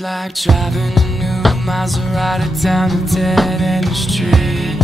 like driving a new Maserati down a dead end street.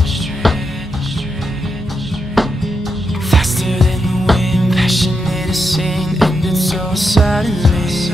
Faster than the wind, passionate as sin, ended so suddenly.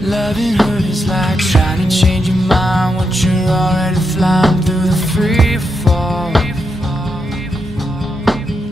Loving her is like trying to change your mind when you're already flying through the free fall.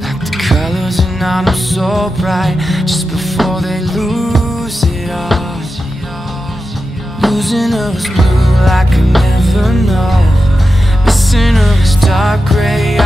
Like the colors in autumn so bright, Losing is blue like I never know. Missing is dark gray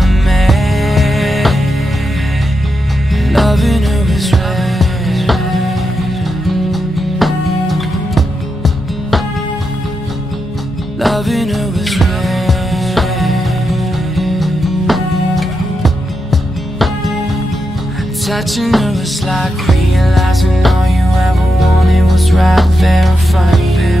Touching her was like realizing all you ever wanted was right there in front of you.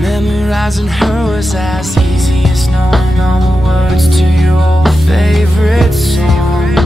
Memorizing her was as easy as knowing all the words to your old favorite song.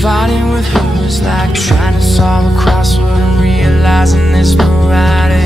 Fighting with her was like trying to solve a crossword and realizing there's no right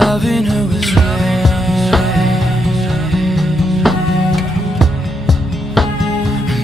Loving her was red.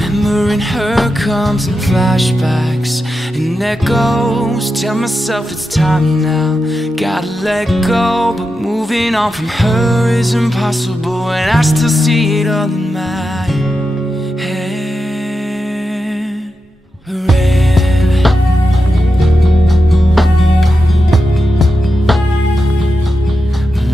Remembering her comes in flashbacks and echoes. Tell myself it's time now. Gotta let go, but moving on from her is impossible. And I still see it all in my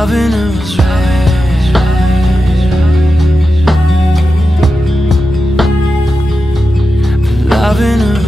Loving her was right Loving her